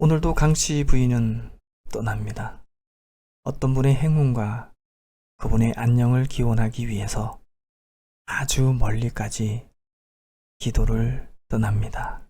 오늘도 강씨 부인은 떠납니다. 어떤 분의 행운과 그분의 안녕을 기원하기 위해서 아주 멀리까지 기도를 떠납니다.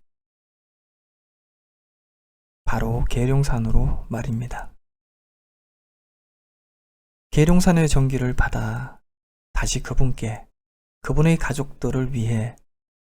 바로 계룡산으로 말입니다. 계룡산의 전기를 받아 다시 그분께 그분의 가족들을 위해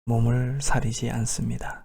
몸을 사리지 않습니다.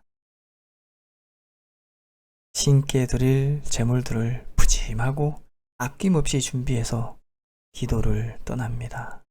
신께 드릴 재물들을 푸짐하고 아낌없이 준비해서 기도를 떠납니다.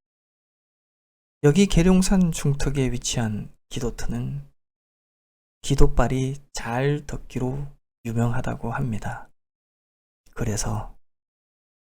여기 계룡산 중턱에 위치한 기도터는 기도발이 잘 덮기로 유명하다고 합니다. 그래서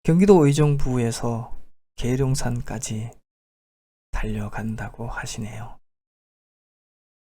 경기도 의정부에서 계룡산까지 달려간다고 하시네요.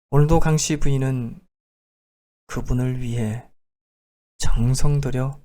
오늘도 강씨 부인은 그분을 위해 정성 들여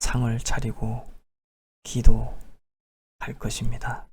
상을 차리고 기도할 것입니다.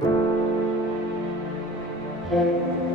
Thank you.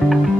바로